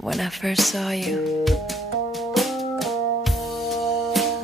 When I first saw you,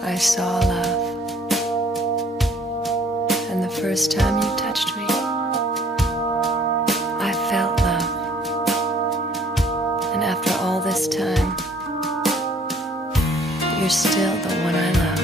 I saw love. And the first time you touched me, I felt love. And after all this time, you're still the one I love.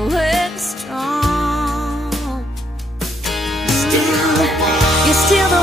you're still the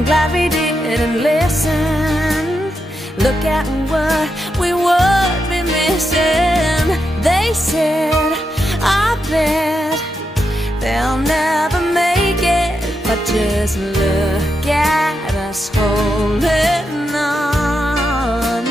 I'm glad we didn't listen. Look at what we would be missing. They said, I bet they'll never make it. But just look at us holding on.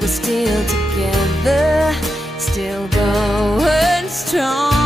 We're still together, still going strong.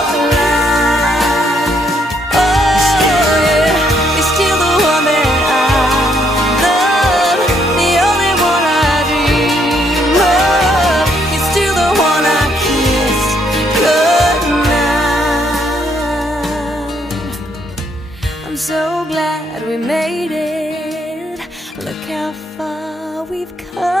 So glad we made it. Look how far we've come.